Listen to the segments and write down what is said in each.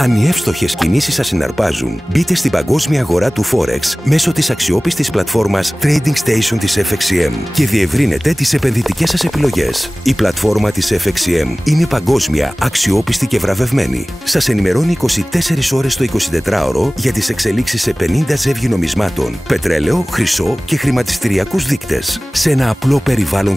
Αν οι εύστοχες κινήσεις σας συναρπάζουν, μπείτε στην παγκόσμια αγορά του Forex μέσω της αξιόπιστης πλατφόρμας Trading Station της FXCM και διευρύνετε τις επενδυτικές σας επιλογές. Η πλατφόρμα της FXCM είναι παγκόσμια, αξιόπιστη και βραβευμένη. Σας ενημερώνει 24 ώρες το 24ωρο για τις εξελίξεις σε 50 ζεύγη νομισμάτων, πετρέλαιο, χρυσό και χρηματιστηριακούς δείκτες. Σε ένα απλό περιβάλλον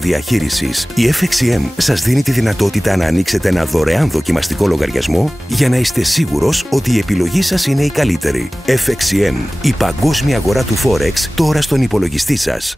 διαχείρισης, η FXCM σας δίνει τη δυνατότητα να ανοίξετε ένα δωρεάν δοκιμαστικό λογαριασμό για να είστε σίγουρος ότι η επιλογή σας είναι η καλύτερη. FXCM, η παγκόσμια αγορά του Forex τώρα στον υπολογιστή σας.